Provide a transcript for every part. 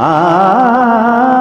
Ah.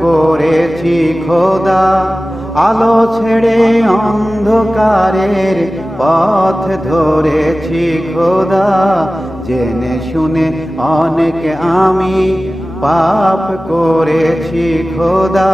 করেছি খোদা। আলো ছেড়ে অন্ধকারের পথ ধরেছি খোদা। জেনে শুনে অনেক আমি পাপ করেছি খোদা।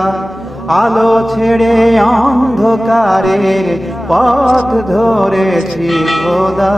আলো ছেড়ে অন্ধকারের পথ ধরেছি খোদা।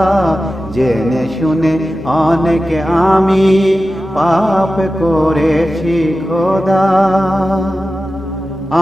জেনে শুনে অনেক আমি পাপ করেছি খোদা।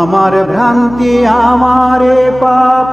আমার ভ্রান্তি, আমারে পাপ,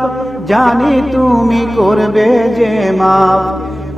জানি তুমি করবে যে মাপ।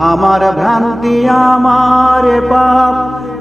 আমার ভ্রান্তি, আমার পাপ,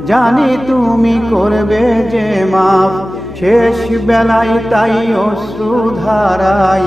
জানি তুমি করবে যে মাপ। শেষ বেলায় তাই অশ্রু ধারাই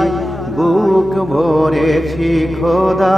বুক ভরেছি খোদা।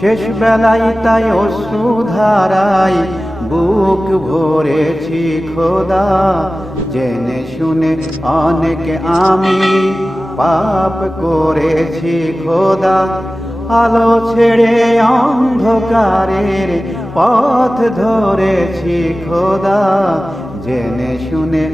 শেষ বেলায় তাই অশ্রু ধারাই বুক ভরেছি খোদা, জেনে শুনে অনেক আমি পাপ করেছি খোদা। আলো ছেড়ে অন্ধকারের পথ ধরেছি খোদা, জেনে শুনে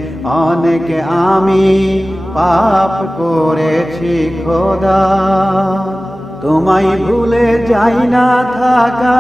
অনেক আমি পাপ করেছি খোদা। তোমায় ভুলে যাই না থাকা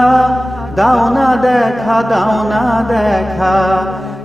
দাও না দেখা, দাও না দেখা,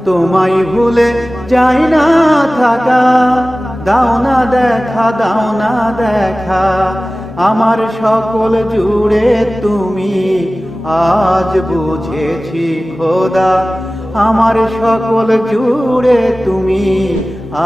তোমায় ভুলে যাই না থাকা। দাও না দেখা, দাও না দেখা, আমার সকল জুড়ে তুমি আজ বুঝেছি খোদা। আমার সকল জুড়ে তুমি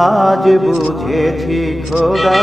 আজ বুঝেছি খোদা।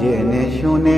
জেনে শুনে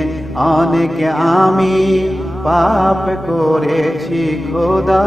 অনেক আমি পাপ করেছি খোদা।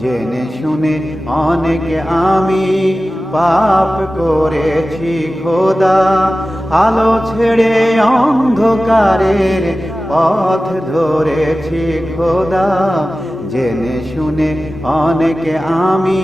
জেনে শুনে অনেক আমি পাপ করেছি খোদা। আলো ছেড়ে অন্ধকারের পথ ধরেছি খোদা। জেনে শুনে অনেক আমি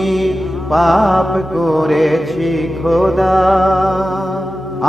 পাপ করেছি খোদা।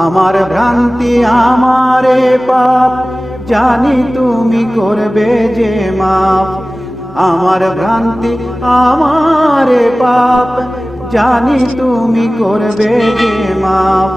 আমার ভ্রান্তি আমারে পাপ জানি তুমি করবে যে মাপ। আমার ভ্রান্তি, আমারে পাপ। জানি তুমি করবে যে মাপ।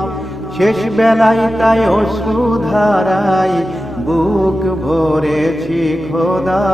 শেষ বেলায় তাই অশ্রু ধারাই বুক ভরেছি খোদা।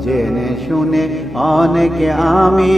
জেনে শুনে অনেকে আমি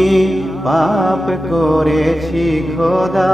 পাপ করেছি খোদা।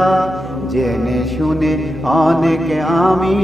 জেনে শুনে অনেকে আমি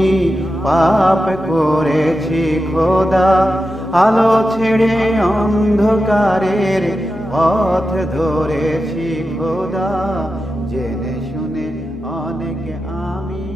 পাপ করেছি খোদা। আলো ছেড়ে অন্ধকারের পথ ধরেছি খোদা। জেনে শুনে অনেক আমি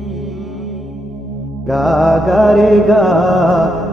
গাগারে গা,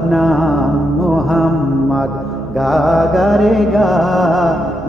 নাম মোহাম্মদ। গাগারে গা,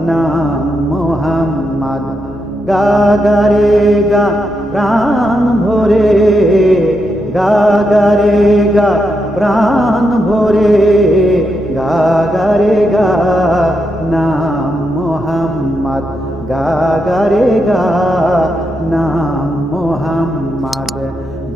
নাম মোহাম্মদ। গাগারে গা, প্রাণ ভরে গাগারে গা প্রাণ ভরে গাগারে গা নাম মোহাম্মদ গাগারে গা নাম মোহাম্মদ।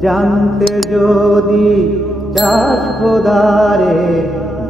জানতে যদি চাষ খোদারে,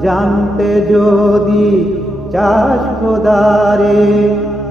জানতে যদি চাষ খোদারে,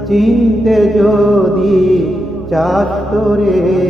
চিনতে যদি চাষ তোরে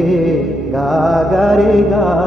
গা,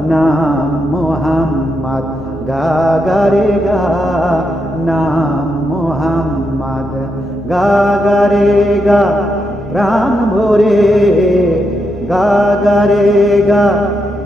নাম মোহাম্মদ। গাগারে গা, নাম মোহাম্মদ। গাগারে গা, প্রাণ ভরে। গাগারে গা,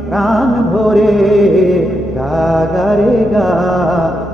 প্রাণ ভরে। গাগারে গা,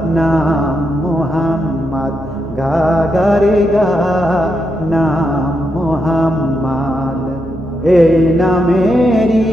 নাম মোহাম্মদ। গাগারে গা, নাম মোহাম্মদ। এই নামেরি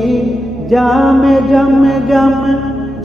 জাম, জম জম,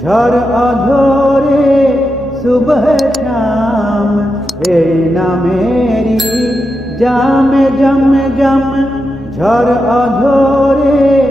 ঝড় অধরে সুবহ শাম। এই নামেরই জামে জামে, জাম, ঝড় অঝরে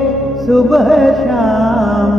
সুবহ শাম।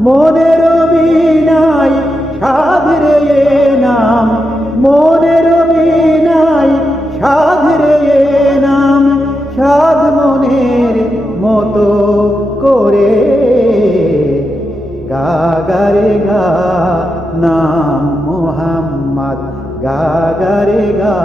মনের বিনাই সাধরে নাম। মনের বিনাই সাধরে গাগারে গা নাম মোহাম্মদ গাগারে গা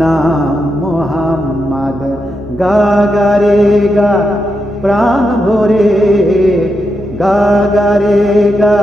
নাম মোহাম্মদ গাগারে গা প্রাণ ভরে গাগারে গা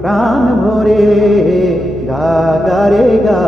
প্রাণ ভরে গাগারে গা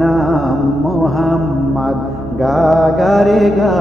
নাম মোহাম্মদ গাগারে গা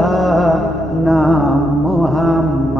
নাম মোহাম্মদ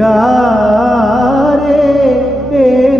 গারে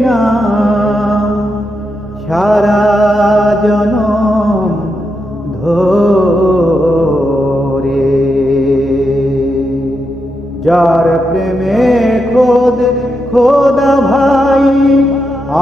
নাম সারা জনম ধরে। যার প্রেমে খোদ, খোদা ভাই,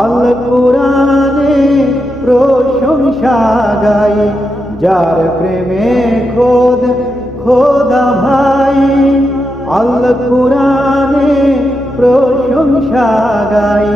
আল কোরআনে প্রশংসা গাই। যার প্রেমে খোদ, খোদা ভাই, আল কোরআনে প্রশংসা গাই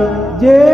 যে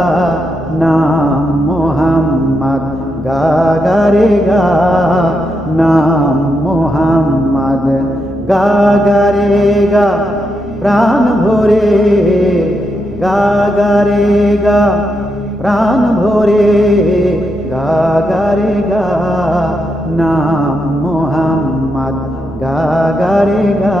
গাগারে গা,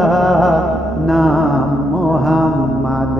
নাম মোহাম্মদ।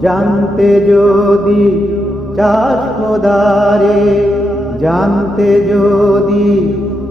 জানতে যদি চাষ খোদারে, জানতে যদি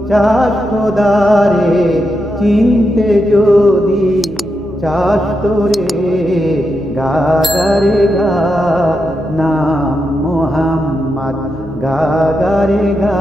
চাষ খোদারে, চিনতে যদি চাষ তোরে, গাগারে গা, নাম মোহাম্মদ। গাগারে গা,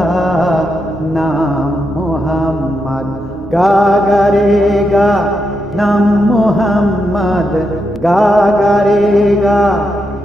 নাম মোহাম্মদ। গাগারে গা নাম মোহাম্মদ গাগারে গা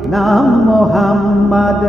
নাম মোহাম্মদ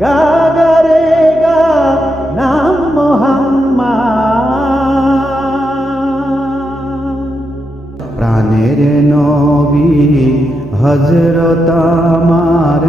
গাগারে গা নাম মোহাম্মদ প্রাণের নবী হজরত আমার,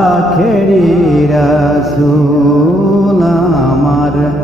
আখেরি রাসূল আমার।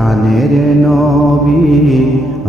প্রাণের নবী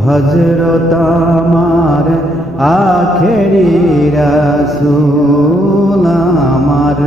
হজরত আমার আখেরি রাসূল আমার।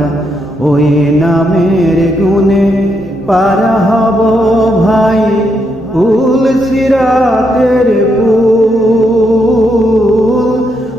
ওই নামের গুণে পার হব ভাই ফুল সিরাতের ফুল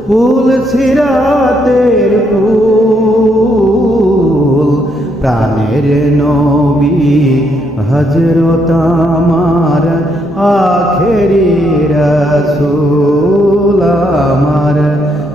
ফুল সিরাতের ফুল। প্রাণের নবী হজরত আমার, আখেরি রসুল আমার,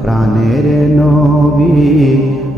প্রাণের নবী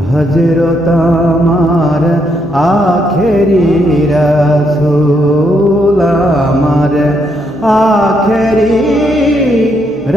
হজরত আমার, আখেরি রসুল আমার, আখেরি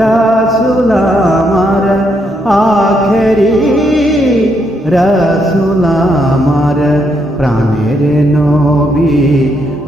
রসুল আমার, আখেরি রসুল আমার। প্রাণের নবী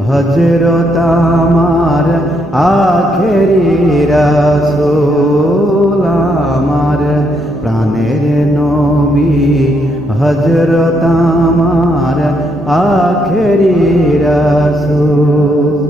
হজরত আমার, আখেরি রসুল আমার। প্রাণের নবী হজরত আমার, আখেরি রসুল।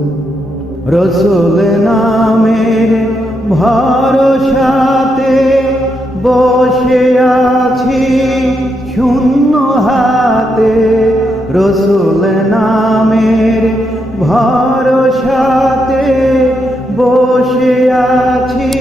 রসুল নামের ভরসাতে বসে আছি শূন্য হাতে। রসুল নামের ভরসাতে বসে আছি।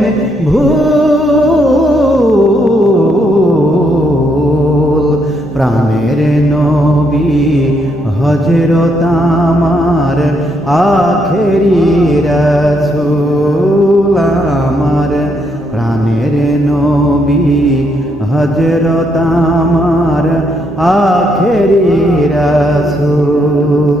আখেরি রসুল।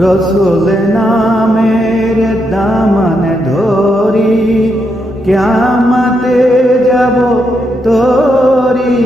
রসুল নামের দামন ধরি, ক্যামতে যাব তোরি।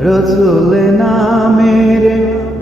রসুল নামের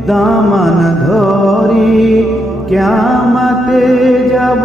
দামন ধরি, ক্যামতে যাব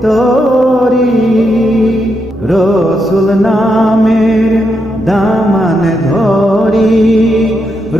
তোরি। রসুল নামের দামন ধরি।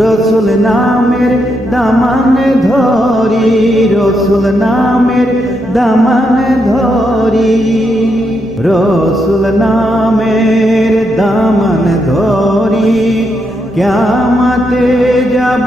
রসুল নামের দামান ধরি, রসুল নামের দামান ধরি। রসুল নামের দামান ধরি, ক্যামতে যাব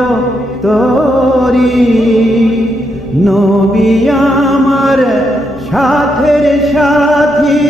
তোরি। নবী আমার সাথের সাথী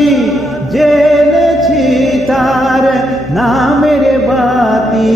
জেনেছি তার নামের বাতি।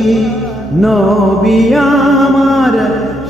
নবী আমার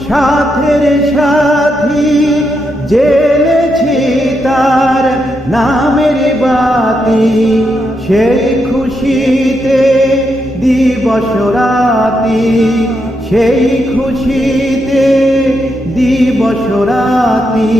সাথের সাথী, জেনেছি তার নামের বাতি। সেই খুশিতে দিবস রাতি, সেই খুশিতে দিবস রাতি।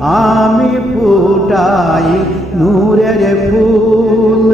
আমি ফুটাই নূরের ফুল,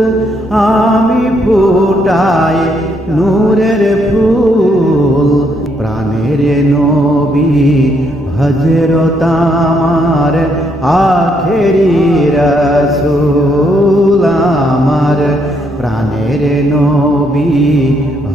আমি ফুটাই নূরের ফুল, প্রাণের নবী হজরত আমার, আখেরি রসুল আমার, প্রাণের নবী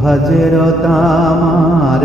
হজরত আমার,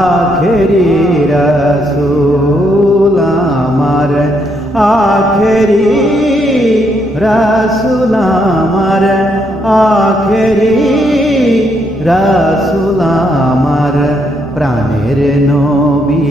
আখেরি রসুল আমার, আখেরি রসুল আমার, আখেরি রসুল আমার প্রাণের নবী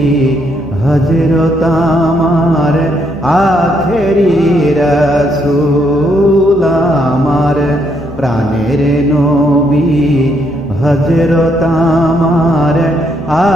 হজরত আমার আখেরি রসুল আমার প্রাণের নবী হজরত আমার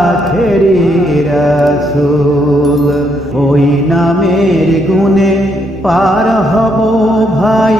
আখেরি রসুল। ওই নামের গুণে পার হব ভাই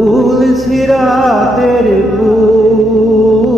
উল সিরাতের পুল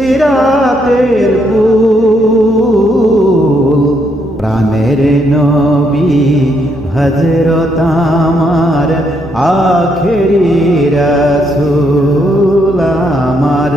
সিরাতের পুল প্রাণের নবী হজরত আমার, আখেরি রসুল আমার।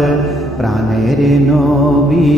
প্রাণের নবী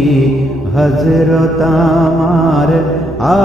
হজরত আমার,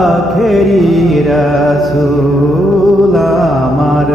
আখেরি রসুল আমার।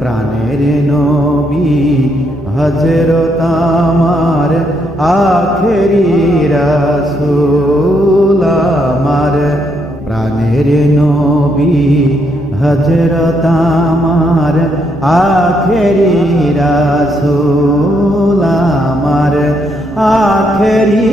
প্রাণের নবী হজরত আমার আখেরি রসুল আমার প্রাণের নবী, হজরত আমার আখেরি রসুল আমার আখেরি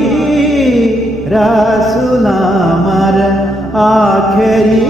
রসুল আমার আখেরি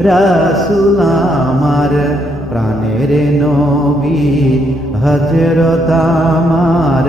রসুল আমার প্রাণের নবী হজরত আমার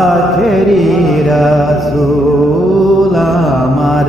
আখেরি রসুল আমার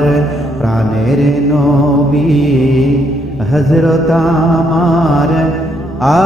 প্রাণের নবী হজরত আমার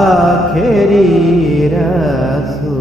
আখেরি রসুল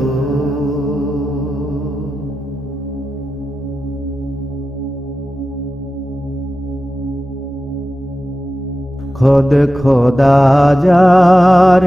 খোদ খোদা যার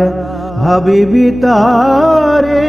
হাবিবি তারে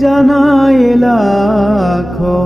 জানাই লাখো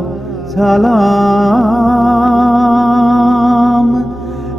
সালাম।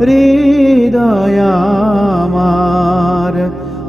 হৃদয় আমার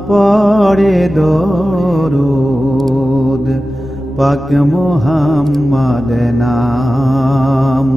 পড়ে দরুদ, পাক মোহাম্মদ নাম।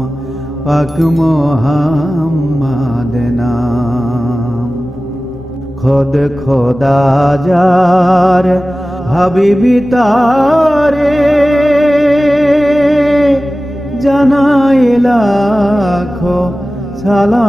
পাক মোহাম্মদ নাম। খোদ খোদা যার হাবিবি তারে জানাই লাখো সালাম।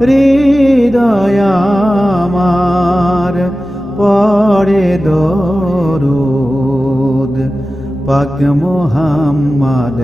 হৃদয় আমার পড়ে দরুদ। পাক মোহাম্মদ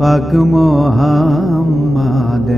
পাক মোহাম্মদ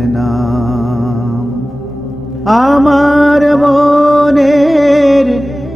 আমার মনের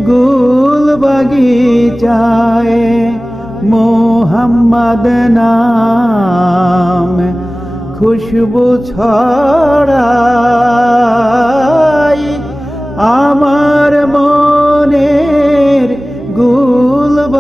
গুল বাগিচায় মোহাম্মদ নাম খুশবু ছড়াই। আমার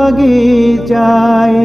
বাগিচায়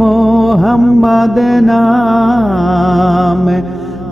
মোহাম্মদ নাম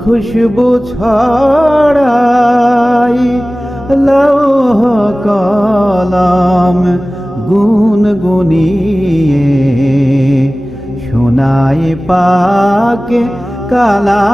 খুশবু ছড়াই, লৌহ কলম গুন গুনিয়ে শোনাই পাক কালাম।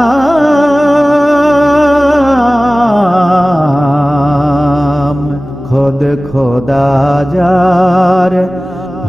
খোদ খোদা যার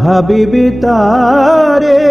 হাবিবি তারে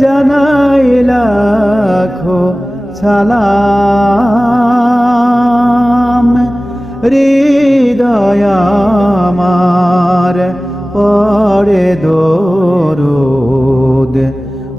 জানাই লাখো সালাম। হৃদয় আমার পড়ে দরুদ,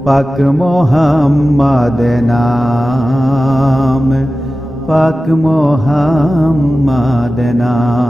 পাক মোহাম্মদ নাম, পাক মোহাম্মদ নাম।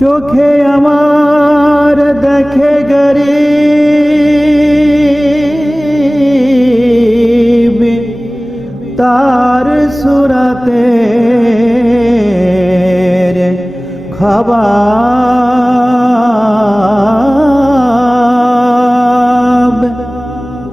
চোখে আমার দেখে গরিব তার সুরাতে খবাব।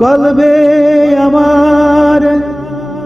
কলবে আমার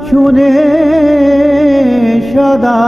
শুনে সদা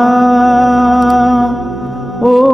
ওই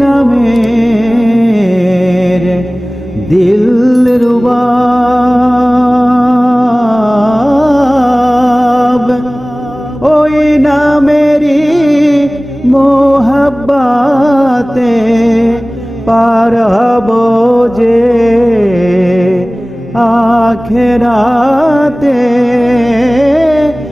নামের দিল রুবাব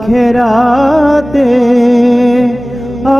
আখেরাতে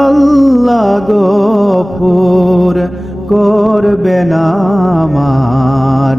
আল্লাহ গফুর করবে না আমার।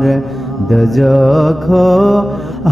দজখ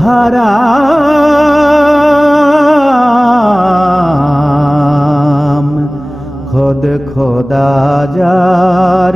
হারাম খোদ খোদা যার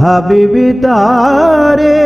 হাবিবি তারে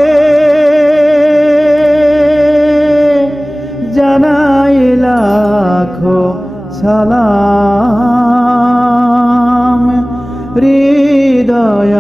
জানাই লাখো সালাম। হৃদয়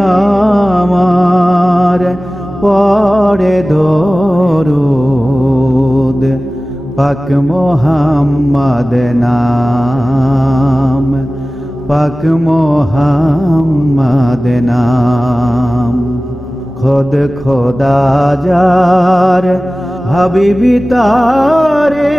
আমার পড়ে দরুদ, পাক মোহাম্মদ নাম, পাক মোহাম্মদ নাম। খোদ খোদা যার হাবিবি তারে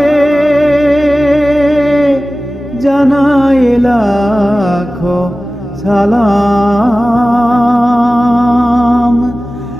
জানাই লাখো সালাম।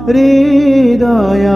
হৃদয়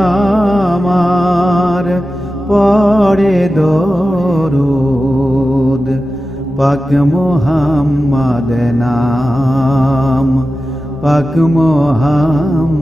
আমার পড়ে দরুদ পাক মোহাম্মদ নাম পাক মোহাম্মদ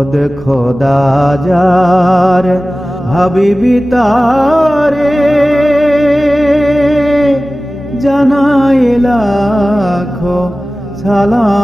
খোদ খোদা যার হাবিবি তারে জানাই লাখো সালাম।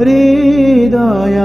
হৃদয়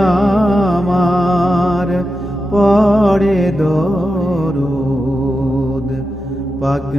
আমার পরে দরুদ পাক